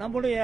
நம்முடைய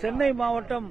சென்னை மாவட்டம்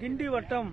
கிண்டி வட்டம்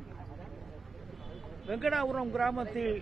வெங்கடாபுரம் கிராமத்தில்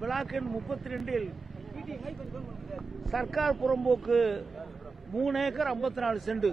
பிளாக் எண் முப்பத்தி ரெண்டில் சர்க்கார் புறம்போக்கு மூணு ஏக்கர் ஐம்பத்தி நாலு செண்டு.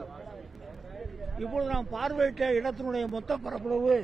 இப்பொழுது நாம் பார்வையிட்ட இடத்தினுடைய மொத்த பரப்பளவு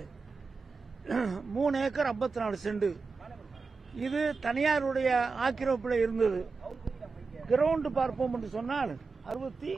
மூணு ஏக்கர் ஐம்பத்தி நாலு செண்டு. இது தனியாருடைய ஆக்கிரமிப்பில் இருந்தது. கிரவுண்டு பார்ப்போம் என்று சொன்னால் அறுபத்தி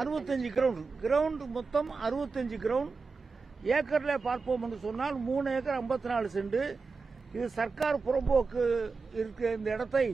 அறுபத்தஞ்சு கிரவுண்ட் கிரவுண்ட் மொத்தம் அறுபத்தஞ்சு கிரவுண்ட் ஏக்கர்ல பார்ப்போம் என்று சொன்னால் மூணு ஏக்கர் ஐம்பத்தி நாலு சென்ட் இது சர்க்கார் புறம்போக்கு இருக்க இந்த இடத்தை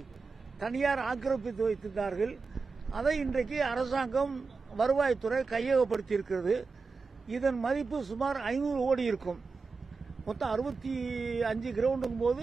தனியார் ஆக்கிரமித்து வைத்திருந்தார்கள். அதை இன்றைக்கு அரசாங்கம் வருவாய்த்துறை கையகப்படுத்தி இருக்கிறது இதன் மதிப்பு சுமார் ஐநூறு கோடி இருக்கும். மொத்தம் அறுபத்தி அஞ்சு கிரவுண்டுங்கும் போது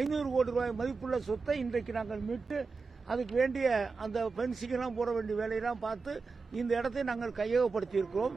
ஐநூறு கோடி ரூபாய் மதிப்புள்ள சொத்தை இன்றைக்கு நாங்கள் மீட்டு அதுக்கு வேண்டிய அந்த பென்சிங்கெல்லாம் போட வேண்டிய வேலையெல்லாம் பார்த்து இந்த இடத்தை நாங்கள் கையகப்படுத்தி இருக்கிறோம்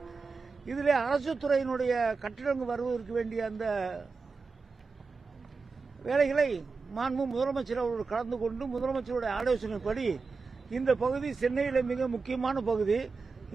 இதில் அரசு துறையினுடைய கட்டிடங்கள் வருவதற்கு வேண்டிய அந்த வேலைகளை மாண்பு முதலமைச்சர் அவர்கள் கலந்து கொண்டு முதலமைச்சருடைய ஆலோசனைப்படி இந்த பகுதி சென்னையில் மிக முக்கியமான பகுதி.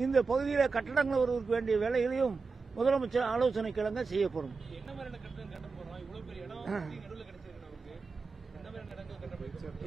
இந்த பகுதியில் கட்டடங்கள் வருவதற்கு வேண்டிய வேலைகளையும் முதலமைச்சர் ஆலோசனை கிழங்க செய்யப்படும்.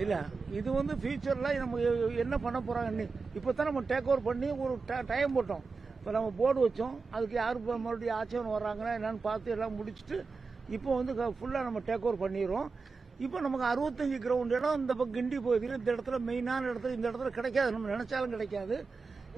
இல்ல இது வந்து ஃபியூச்சர்ல நம்ம என்ன பண்ண போறாங்க இப்போ தான் நம்ம டேக் ஓவர் பண்ணி ஒரு டைம் போட்டோம். இப்போ நம்ம போர்டு வச்சோம். அதுக்கு யார் இப்ப மறுபடியும் ஆட்சேபம் வர்றாங்கன்னா என்னன்னு பார்த்து எல்லாம் முடிச்சுட்டு இப்போ வந்து ஃபுல்லாக நம்ம டேக் ஓவர் பண்ணிடுறோம். இப்போ நமக்கு அறுபத்தஞ்சு கிரவுண்ட் இடம் இந்த பக்கம் கிண்டி பகுதியில் இந்த இடத்துல மெயினான இடத்துல இந்த இடத்துல கிடைக்காது. நம்ம நினைச்சாலும் கிடைக்காது.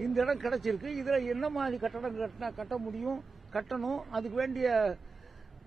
இந்த இடம் கிடைச்சிருக்கு. இதில் என்ன மாதிரி கட்டடம் கட்டினா கட்ட முடியும்? கட்டணும். அதுக்கு வேண்டிய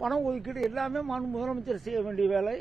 பண ஒதுக்கீடு எல்லாமே மாண்பு முதலமைச்சர் செய்ய வேண்டிய வேலை.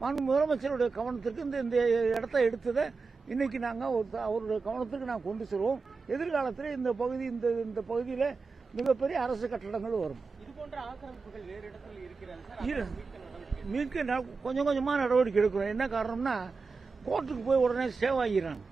மாண்பு முதலமைச்சருடைய கவனத்திற்கு இந்த இந்த இடத்த எடுத்ததை இன்னைக்கு நாங்கள் ஒரு அவருடைய கவனத்திற்கு நாங்கள் கொண்டு செல்வோம். எதிர்காலத்தில் இந்த பகுதி இந்த இந்த பகுதியில் மிகப்பெரிய அரசு கட்டடங்கள் வரும். மீட்க கொஞ்சம் கொஞ்சமாக நடவடிக்கை எடுக்கிறோம். என்ன காரணம்னா கோர்ட்டுக்கு போய் உடனே சேவ் ஆகிறாங்க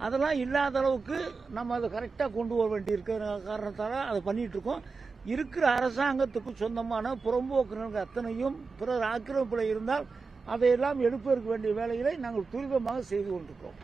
அதெல்லாம் இல்லாத அளவுக்கு நம்ம அதை கரெக்டாக கொண்டு வர வேண்டியிருக்கிற காரணத்தால் அதை பண்ணிட்டு இருக்கோம். இருக்கிற அரசாங்கத்துக்கு சொந்தமான புறம்போக்கு அத்தனையும் பிறர் ஆக்கிரமிப்பில் இருந்தால் அதையெல்லாம் எடுப்பதற்கு வேண்டிய வேலைகளை நாங்கள் துரிதமாக செய்து கொண்டிருக்கிறோம்.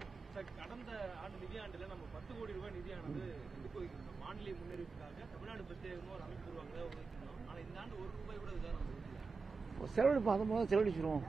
கடந்த ஆண்டு நிதியாண்டுல நம்ம பத்து கோடி ரூபாய் நிதியானது இதுக்கு ஒதுக்கியிருந்தோம் வானிலை முன்னறிவிப்புக்காக தமிழ்நாடு பிரத்யேகமா ஒரு அமைப்பு உருவாங்க ஒதுக்கியிருந்தோம் ஆனா இந்த ஆண்டு ஒரு ரூபாய் கூட இதுதான் நம்ம ஒதுக்கல. செலவழிப்போம் அதை முதல்ல செலவழிச்சிருவோம்.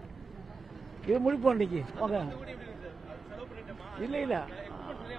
இது முடிப்போம் இன்னைக்கு. பண்ணிட்டோமா? இல்ல இல்ல.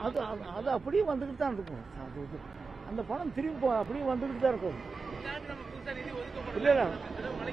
அது அது- அது அப்படியே வந்துகிட்டு தான் இருக்கும். அது இது. அந்த பணம் திரும்பி அப்படியே வந்துகிட்டு தான் இருக்கும். இல்லை ஆண்டு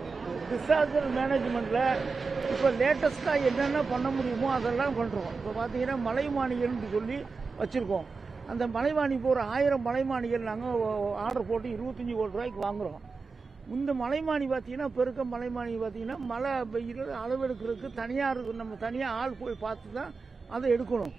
டிசாஸ்டர் மேனேஜ்மெண்ட்ல இப்போ லேட்டஸ்டா என்னென்ன பண்ண முடியுமோ அதெல்லாம் பண்றோம். இப்போ பாத்தீங்கன்னா மலைமானிகள்னு சொல்லி வச்சிருக்கோம். அந்த மலைமானி இப்போ ஒரு ஆயிரம் மலைமானிகள் நாங்கள் ஆர்டர் போட்டு இருபத்தஞ்சி கோடி ரூபாய்க்கு வாங்குறோம். இந்த மலைமானி பார்த்தீங்கன்னா பெருக்க மலைமானி பார்த்தீங்கன்னா மழை வெயில் அளவெடுக்கிறதுக்கு தனியார் நம்ம தனியாக ஆள் போய் பார்த்து தான் அதை எடுக்கணும்.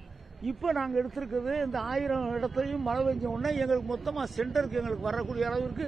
இப்போ நாங்கள் எடுத்திருக்கிறது இந்த ஆயிரம் இடத்தையும் மழை பெஞ்ச உடனே எங்களுக்கு மொத்தமாக சென்டருக்கு எங்களுக்கு வரக்கூடிய அளவிற்கு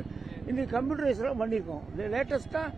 இன்னைக்கு கம்ப்யூட்டரைஸ்லாம் பண்ணியிருக்கோம் லேட்டஸ்ட்டாக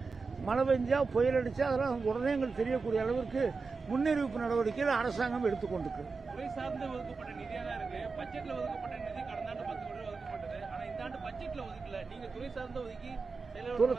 மழை பெஞ்சா புயல் அடிச்சா அதெல்லாம் உடனே எங்களுக்கு தெரியக்கூடிய அளவிற்கு முன்னறிவிப்பு நடவடிக்கைகள் அரசாங்கம் எடுத்துக்கொண்டிருக்கு. துறை சார்ந்து ஒதுக்கப்பட்ட நிதியா தான் இருக்கு. பட்ஜெட்ல ஒதுக்கப்பட்ட நிதி கடந்த ஆண்டு பத்து கோடி ரூபாய் ஒதுக்கப்பட்டது ஆனா இந்த ஆண்டு பட்ஜெட்ல ஒதுக்கல. நீங்க துறை சார்ந்து ஒதுக்கி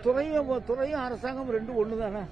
துறையும் துறையும் அரசாங்கம் ரெண்டும் ஒன்று தானே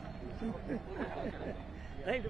ரைட்டு